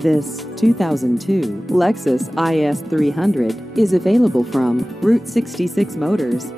This 2002 Lexus IS 300 is available from Route 66 Motors.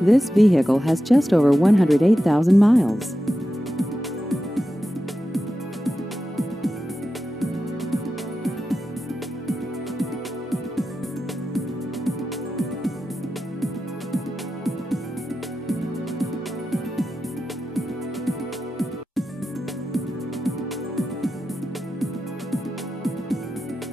This vehicle has just over 108,000 miles.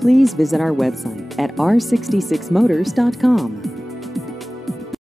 Please visit our website at r66motors.com.